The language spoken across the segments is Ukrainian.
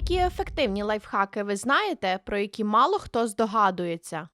Які ефективні лайфхаки ви знаєте, про які мало хто здогадується?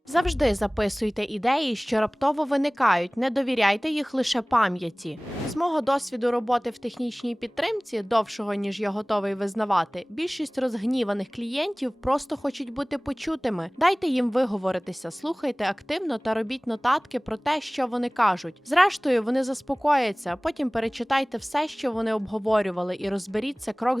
Завжди записуйте ідеї, що раптово виникають, не довіряйте їх лише пам'яті. З мого досвіду роботи в технічній підтримці, довшого ніж я готовий визнавати, більшість розгніваних клієнтів просто хочуть бути почутими. Дайте їм виговоритися, слухайте активно та робіть нотатки про те, що вони кажуть. Зрештою, вони заспокояться. Потім перечитайте все, що вони обговорювали, і розберіть це крок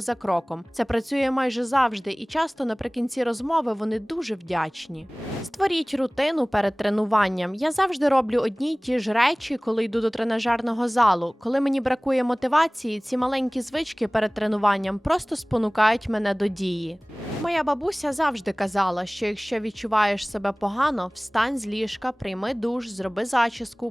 за кроком. Це працює майже завжди, і часто наприкінці розмови вони дуже вдячні. Створіть рутину перед тренуванням. Я завжди роблю одні й ті ж речі, коли йду до тренажерного залу. Коли мені бракує мотивації, ці маленькі звички перед тренуванням просто спонукають мене до дії. Моя бабуся завжди казала, що якщо відчуваєш себе погано, встань з ліжка, прийми душ, зроби зачіску,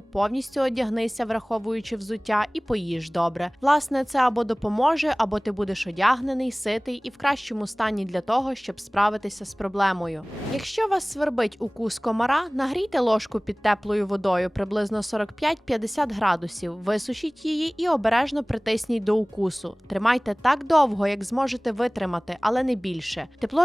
повністю одягнися, враховуючи взуття, і поїж добре. Власне, це або допоможе, або ти будеш одягнений, ситий і в кращому стані для того, щоб справитися з проблемою. Якщо вас свербить укус комара, нагрійте ложку під теплою водою приблизно 45-50 градусів, висушіть її і обережно притисніть до укусу. Тримайте так довго, як зможете витримати, але не більше. Тепло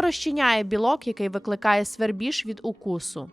розчиняє білок, який викликає свербіж від укусу.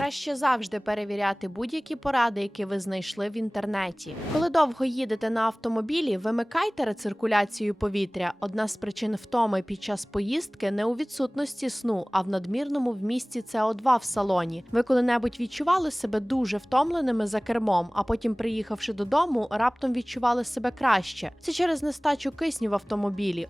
Краще завжди перевіряти будь-які поради, які ви знайшли в інтернеті. Коли довго їдете на автомобілі, вимикайте рециркуляцію повітря. Одна з причин втоми під час поїздки не у відсутності сну, а в надмірному вмісті СО2 в салоні. Ви коли-небудь відчували себе дуже втомленими за кермом, а потім, приїхавши додому, раптом відчували себе краще. Це через нестачу кисню в автомобілі,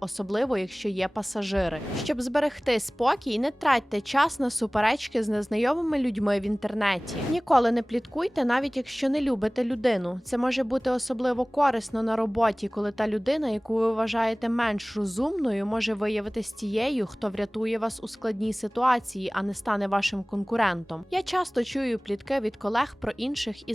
особливо якщо є пасажири. Щоб зберегти спокій, не тратьте час на суперечки з незнайомими людьми в інтернеті. Ніколи не пліткуйте, навіть якщо не любите людину. Це може бути особливо корисно на роботі, коли та людина, яку ви вважаєте менш розумною, може виявитись тією, хто врятує вас у складній ситуації, а не стане вашим конкурентом. Я часто чую плітки від колег про інших і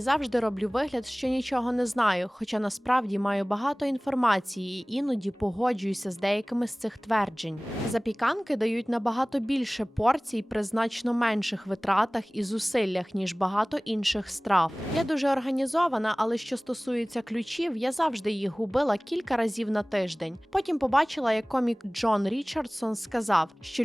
завжди роблю вигляд, що нічого не знаю, хоча насправді маю багато інформації і іноді погоджуюся з деякими з цих тверджень. Запіканки дають набагато більше порцій при значно менших витратах і зусиллях, ніж багато інших страв. Я дуже організована, але що стосується ключів, я завжди їх губила кілька разів на тиждень. Потім побачила, як комік Джон Річардсон сказав, що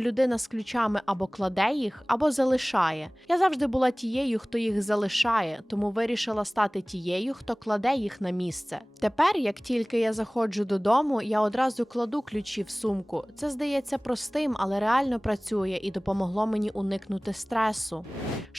людина з ключами або кладе їх, або залишає. Я завжди була тією, хто їх залишає, тому вирішила стати тією, хто кладе їх на місце. Тепер, як тільки я заходжу додому, я одразу кладу ключі в сумку. Це здається простим, але реально працює і допомогло мені уникнути стресу.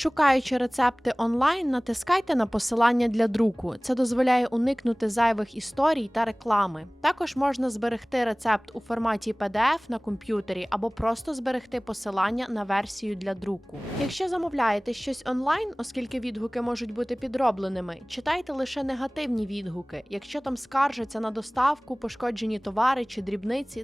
Шукаючи рецепти онлайн, натискайте на посилання для друку. Це дозволяє уникнути зайвих історій та реклами. Також можна зберегти рецепт у форматі PDF на комп'ютері або просто зберегти посилання на версію для друку. Якщо замовляєте щось онлайн, оскільки відгуки можуть бути підробленими, читайте лише негативні відгуки. Якщо там скаржаться на доставку, пошкоджені товари чи дрібниці,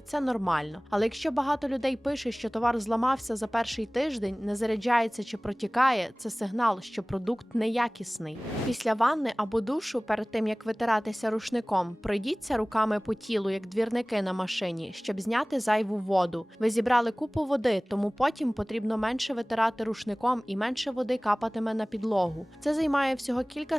це нормально. Але якщо багато людей пише, що товар зламався за перший тиждень, не заряджається чи протікає, це сигнал, що продукт неякісний. Після ванни або душу, перед тим як витиратися рушником, пройдіться руками по тілу, як двірники на машині, щоб зняти зайву воду. Ви зібрали купу води, тому потім потрібно менше витирати рушником і менше води капатиме на підлогу. Це займає всього кілька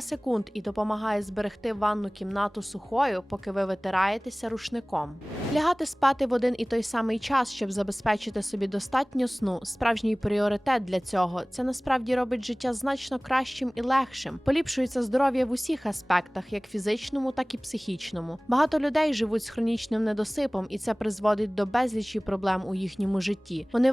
секунд і допомагає зберегти ванну кімнату сухою, поки ви витираєтеся рушником. Лягати спати в один і той самий час, щоб забезпечити собі достатньо сну, справжній пріоритет для цього. Це насправді робить життя значно кращим і легшим. Поліпшується здоров'я в усіх аспектах, як фізичному, так і психічному. Багато людей живуть з хронічним недосипом, і це призводить до безлічі проблем у їхньому житті. Вони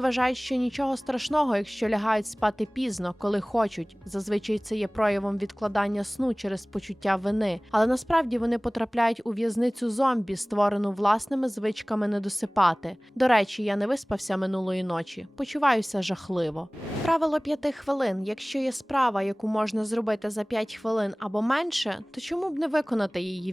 вважають, що нічого страшного, якщо лягають спати пізно, коли хочуть. Зазвичай це є проявом відкладання сну через почуття вини, але насправді вони потрапляють у в'язницю зомбі, створену власними звичками не досипати. До речі, я не виспався минулої ночі. Почуваюся жахливо. Правило п'яти хвилин. Якщо є справа, яку можна зробити за 5 хвилин або менше, то чому б не виконати її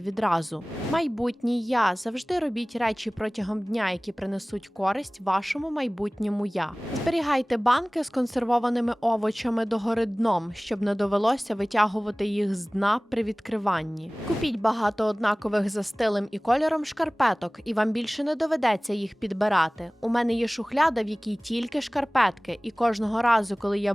відразу? Майбутній я завжди робіть речі протягом дня, які принесуть користь вашому майбутньому я. Зберігайте банки з консервованими овочами догори дном, щоб не довелося витягувати їх з дна при відкриванні. Купіть багато однакових за стилем і кольором шкарпеток, і вам більше не доведеться їх підбирати. У мене є шухляда, в якій тільки шкарпетки, і кожного разу, коли я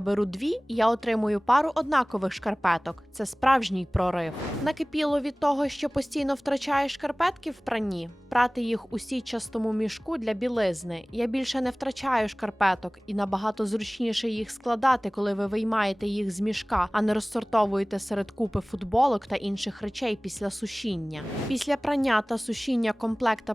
беру дві я отримую пару однакових шкарпеток. Це справжній прорив. Накипіло від того, що постійно втрачаєш шкарпетки в пранні. Прати їх у сітчастому мішку для білизни. Я більше не втрачаю шкарпеток і набагато зручніше їх складати, коли ви виймаєте їх з мішка, а не розсортовуєте серед купи футболок та інших речей після сушіння. Після прання та сушіння комплекта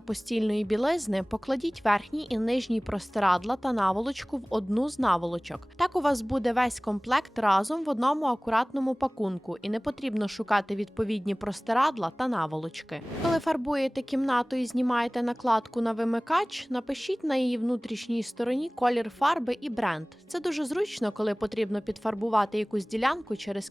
постільної білизни покладіть верхній і нижній простирадла та наволочку в одну з наволочок. Так у вас буде весь комплект разом в одному акуратному пакунку, і не потрібно шукати відповідні простирадла та наволочки. Коли фарбуєте кімнату і знімаєте накладку на вимикач, напишіть на її внутрішній стороні колір фарби і бренд. Це дуже зручно, коли потрібно підфарбувати якусь ділянку через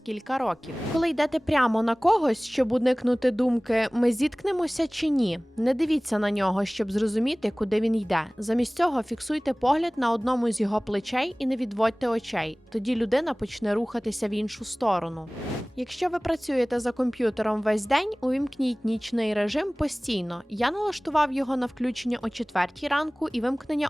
кілька років. Коли йдете прямо на когось, щоб уникнути думки, ми зіткнемося чи ні. Не дивіться на нього, щоб зрозуміти, куди він йде. Замість цього фіксуйте погляд на одному з його плечей і не відводьте очей. Тоді людина почне рухатися в іншу сторону. Якщо ви працюєте за комп'ютером весь день, увімкніть нічний режим постійно. Я налаштував його на включення о 4 ранку і вимкнення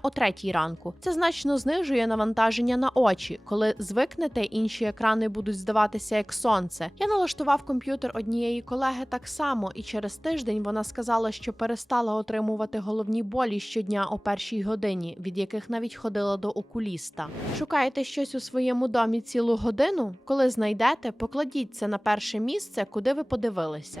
о 3 ранку. Це значно знижує навантаження на очі. Коли звикнете, інші екрани будуть здаватися як сонце. Я налаштував комп'ютер однієї колеги так само, і через тиждень вона сказала, що перестала отримувати головні болі щодня о першій годині, від яких навіть ходила до окуліста. Шукаєте щось у своєму домі цілу годину? Коли знайдете, покладіть це на перше місце, куди ви подивилися.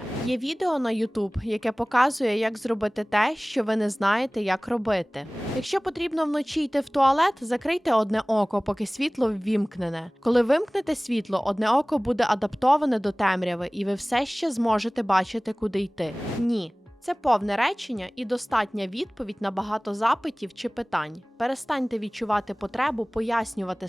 Є відео на YouTube, яке показує, як зробити те, що ви не знаєте, як робити. Якщо потрібно вночі йти в туалет, закрийте одне око, поки світло ввімкнене. Коли вимкнете світло, одне око буде адаптоване до темряви, і ви все ще зможете бачити, куди йти. Ні. Це повне речення і достатня відповідь на багато запитів чи питань. Перестаньте відчувати потребу пояснювати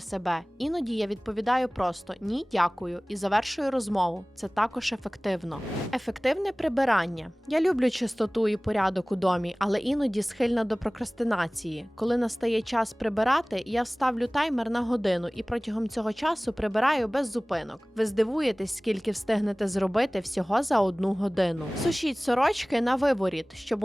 себе. Іноді я відповідаю просто ні, дякую і завершую розмову. Це також ефективно. Ефективне прибирання. Я люблю чистоту і порядок у домі, але іноді схильна до прокрастинації. Коли настає час прибирати, я ставлю таймер на годину і протягом цього часу прибираю без зупинок. Ви здивуєтесь, скільки встигнете зробити всього за одну годину. Сушіть сорочки на виворіт, щоб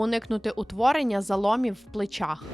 уникнути утворення заломів в плечах.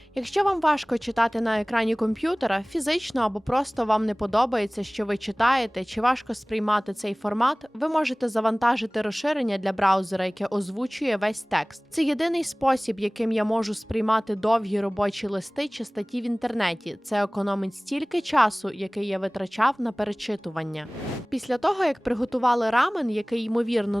Якщо вам важко читати на екрані комп'ютера, фізично або просто вам не подобається, що ви читаєте, чи важко сприймати цей формат, ви можете завантажити розширення для браузера, яке озвучує весь текст. Це єдиний спосіб, яким я можу сприймати довгі робочі листи чи статті в інтернеті. Це економить стільки часу, який я витрачав на перечитування. Після того, як приготували рамен, який ймовірно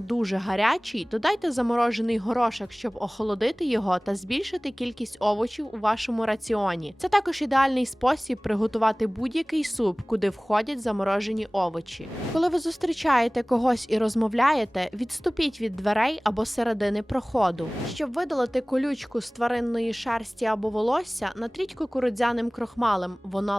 дуже гарячий, додайте заморожений горошок, щоб охолодити його та збільшити кількість овочів у вашому раціоні. Це також ідеальний спосіб приготувати будь-який суп, куди входять заморожені овочі. Коли ви зустрічаєте когось і розмовляєте, відступіть від дверей або середини проходу. Щоб видалити колючку з тваринної шерсті або волосся, натріть кукурудзяним крохмалем, воно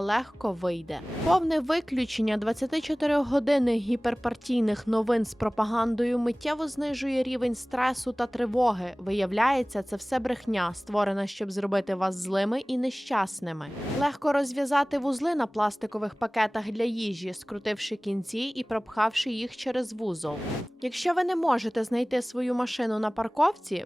легко вийде. Повне виключення 24 години гіперпартійних новин з пропагандою миттєво знижує рівень стресу та тривоги. Виявляється, це все брехня, створена, щоб зробити вас злими і нещасними. Легко розв'язати вузли на пластикових пакетах для їжі, скрутивши кінці і пропхавши їх через вузол. Якщо ви не можете знайти свою машину на парковці,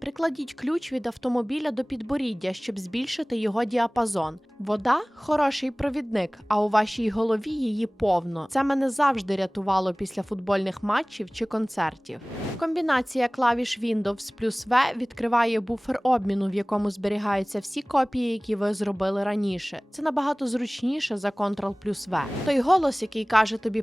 прикладіть ключ від автомобіля до підборіддя, щоб збільшити його діапазон. Вода хороший провідник, а у вашій голові її повно. Це мене завжди рятувало після футбольних матчів чи концертів. Комбінація клавіш Windows плюс V відкриває буфер обміну, в якому зберігаються всі копії, які ви зробили раніше. Це набагато зручніше за Ctrl плюс V. Той голос, який каже тобі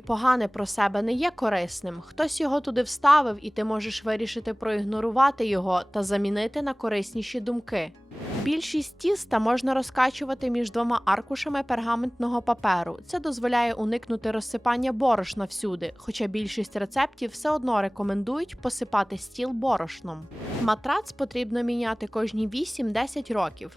погане про себе, не є корисним. Хтось його туди вставив, і ти можеш вирішити проігнорувати його та замінити на корисніші думки. Більшість тіста можна розкачувати між двома аркушами пергаментного паперу. Це дозволяє уникнути розсипання борошна всюди, хоча більшість рецептів все одно рекомендують посипати стіл борошном. Матрац потрібно міняти кожні 8-10 років.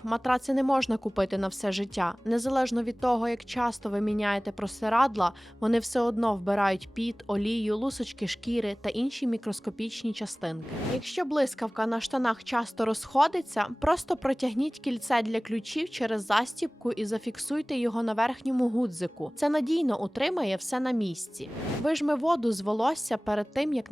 Матраци не можна купити на все життя. Незалежно від того, як часто ви міняєте простирадла, вони все одно вбирають піт, олію, лусочки шкіри та інші мікроскопічні частинки. Якщо блискавка на штанах часто розходиться, просто протягніть Вдягніть кільце для ключів через застібку і зафіксуйте його на верхньому гудзику. Це надійно утримає все на місці. Вижми воду з волосся перед тим, як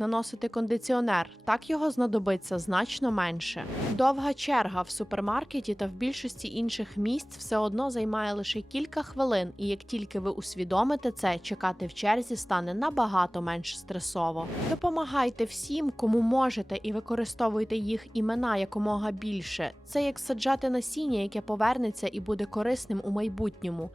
наносити кондиціонер. Так його знадобиться значно менше. Довга черга в супермаркеті та в більшості інших місць все одно займає лише кілька хвилин, і як тільки ви усвідомите це, чекати в черзі стане набагато менш стресово. Допомагайте всім, кому можете, і використовуйте їх імена якомога більше. Це як саджати насіння, яке повернеться і буде корисним у майбутньому.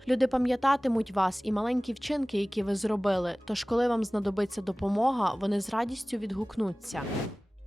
Люди пам'ятатимуть вас і маленькі вчинки, які ви зробили. Тож, коли вам знадобиться допомога, вони з радістю відгукнуться.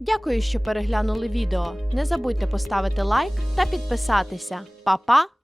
Дякую, що переглянули відео. Не забудьте поставити лайк та підписатися. Па-па!